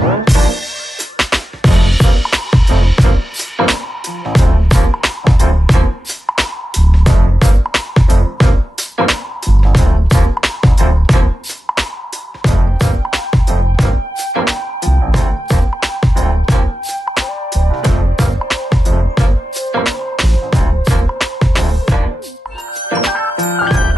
Huh?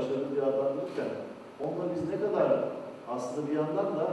Başarılı diye adlandırırken onunla biz ne kadar aslında bir yandan da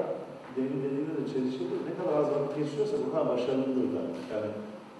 demin dediğimde de çelişkidir. Ne kadar az vakit geçiyorsa bu kadar başarılıdır da. Yani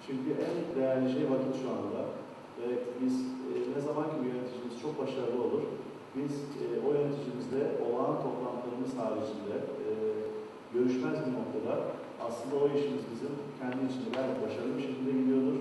çünkü en değerli şey vakit şu anda. Ve biz eee, ne zaman ki bir yöneticimiz çok başarılı olur, biz eee, o yöneticimizle olağan toplantılarımız haricinde eee, görüşmez bir noktada aslında o işimiz bizim kendi içinde gayet başarılı bir şekilde gidiyordur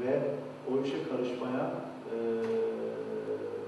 ve o işe karışmaya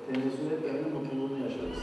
tenezzül etmemenin mutluluğunu yaşarız.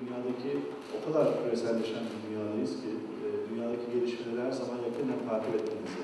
Dünyadaki o kadar küreselleşen bir dünyadayız ki e, dünyadaki gelişmeleri her zaman yakından takip etmenizi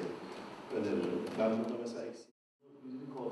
öneririm. Ben burada mesela eksik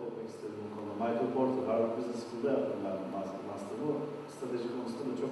etmek istedim bu konuda. Michael Porter, Harvard Business School'da yaptım ben master- master'ımı. Strateji konusunda da çok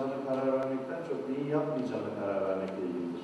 yapacağına karar vermekten çok neyi yapmayacağına karar vermekle ilgilidir.